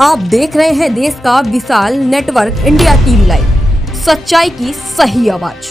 आप देख रहे हैं देश का विशाल नेटवर्क इंडिया टीवी लाइव सच्चाई की सही आवाज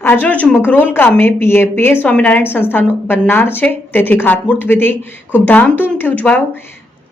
આજરોજ મકરોલ ગામે પીએપીએ સ્વામિનારાયણ સંસ્થાનો બનનાર છે તેથી ખાતમુહૂર્ત વિધિ ખૂબ ધામધૂમથી ઉજવાયો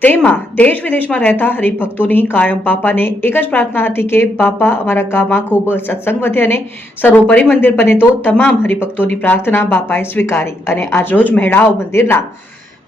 તેમાં દેશ વિદેશમાં રહેતા હરિભક્તોની કાયમ બાપાને એક જ પ્રાર્થના હતી કે બાપા અમારા ગામમાં ખૂબ સત્સંગ વધે અને સર્વોપરી મંદિર બને તો તમામ હરિભક્તોની પ્રાર્થના બાપાએ સ્વીકારી અને આજરોજ મહેડાઓ મંદિરના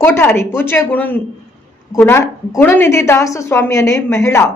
કોઠારી પૂજ્ય ગુણ ગુણા ગુણનિધિદાસ સ્વામી અને મહિલા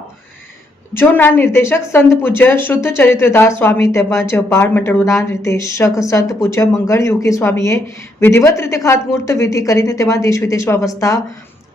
જોના નિર્દેશક સંત પૂજ્ય શુદ્ધ ચરિત્રદાસ સ્વામી તેમજ બાળ મંડળોના નિર્દેશક સંત પૂજ્ય મંગળ યોગી સ્વામીએ વિધિવત રીતે ખાતમુહૂર્ત વિધિ કરીને તેમાં દેશ વિદેશમાં વસતા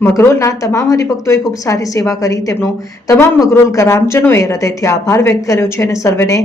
મગરોલના તમામ હરિભક્તોએ ખૂબ સારી સેવા કરી. તેમનો તમામ મગરોલ ગ્રામજનોએ હૃદયથી આભાર વ્યક્ત કર્યો છે અને સર્વેને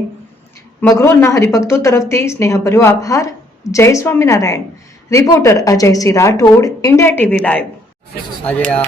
મગરોલના હરિભક્તો તરફથી સ્નેહભર્યો આભાર. જય Swaminarayan. Reporter Ajaysinh Rathod, India TV live. આજે આ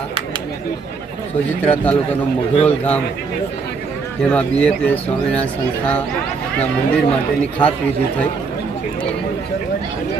સોજિત્રા તાલુકાનું મઘરોલ ગામ, જેમાં બીએપીએસ સ્વામિનારાયણ સંસ્થાના મંદિર માટેની ખાત વિધિ થઈ.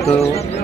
તો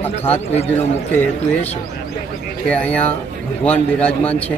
આ ખાત વિધિનો મુખ્ય હેતુ એ છે કે અહીંયા ભગવાન બિરાજમાન છે,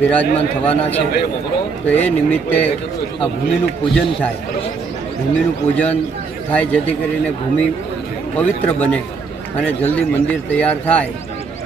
બિરાજમાન થવાના છે. તો એ નિમિત્તે આ ભૂમિનું પૂજન થાય. ભૂમિનું પૂજન થાય જેથી કરીને ભૂમિ પવિત્ર બને અને જલ્દી મંદિર તૈયાર થાય.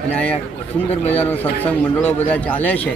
અને અહીંયા સુંદર મજાનો સત્સંગ મંડળો બધા ચાલે છે.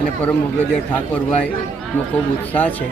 અને પરમ ભગવદેવ ઠાકોરભાઈનો ખૂબ ઉત્સાહ છે.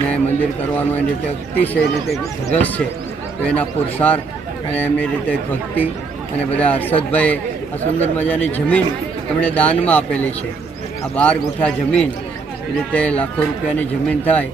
ને મંદિર કરવાનો એની રીતે અતિશય રીતે ધગસ છે. તો એના પુરુષાર્થ અને એમની રીતે ભક્તિ અને બધા હર્ષદભાઈએ આ સુંદર મજાની જમીન એમણે દાનમાં આપેલી છે. આ બાર ગુઠા જમીન એ રીતે લાખો રૂપિયાની જમીન થાય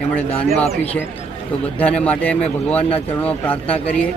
એમણે દાનમાં આપી છે. તો બધાને માટે અમે ભગવાનના ચરણોમાં પ્રાર્થના કરીએ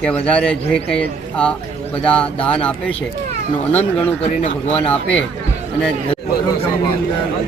કે વધારે જે કંઈ આ બધા દાન આપે છે. એનું અનંત ગણું કરીને ભગવાન આપે. અને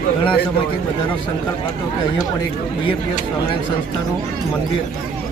ઘણા સમયથી બધાનો સંકલ્પ હતો કે અહીંયા પણ એક બીએપીએસ સ્વામિનારાયણ સંસ્થાનું મંદિર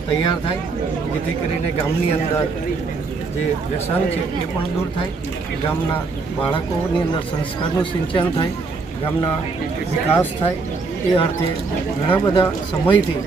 તૈયાર થાય, જેથી કરીને ગામની અંદર જે વ્યસન છે એ પણ દૂર થાય, ગામના બાળકોની અંદર સંસ્કારનું સિંચન થાય, ગામના વિકાસ થાય. એ અર્થે ઘણા બધા સમયથી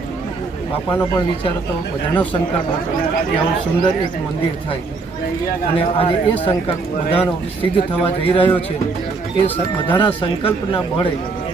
બાપાનો પણ વિચાર હતો, બધાનો સંકલ્પ હતો કે આવું સુંદર એક મંદિર થાય. અને આજે એ સંકલ્પ બધાનો સિદ્ધ થવા જઈ રહ્યો છે. એ બધાના સંકલ્પના બળે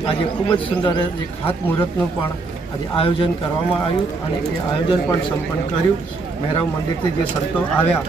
આજે ખૂબ જ સુંદર જે ખાતમુહૂર્તનું પણ આજે આયોજન કરવામાં આવ્યું અને એ આયોજન પણ સંપન્ન કર્યું. મહેરાવ મંદિરથી જે સંતો આવ્યા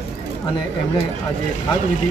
અને એમણે આજે ખાત વિધિ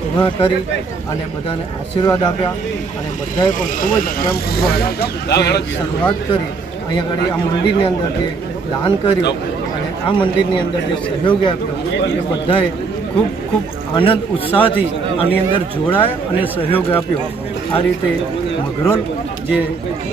પૂર્ણ કરી અને બધાને આશીર્વાદ આપ્યા અને બધાએ પણ ખૂબ જ પ્રેમપૂર્વક શરૂઆત કરી અહીંયા આગળ આ મંદિરની અંદર જે દાન કર્યું અને આ મંદિરની અંદર જે સહયોગ આપ્યો એ બધાએ ખૂબ ખૂબ આનંદ ઉત્સાહથી આની અંદર જોડાયા અને સહયોગ આપ્યો આ રીતે મગરોલ જે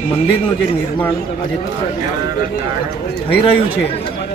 મંદિરનું જે નિર્માણ આજે થઈ રહ્યું છે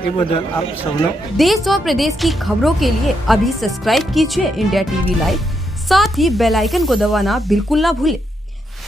એ બદલ આપ સૌનો देश और प्रदेश की खबरों के लिए अभी सब्सक्राइब कीजिए इंडिया टीवी लाइव साथ ही बेल आइकन को दबाना बिल्कुल ना भूलें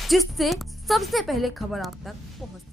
जिससे सबसे पहले खबर आप तक पहुंच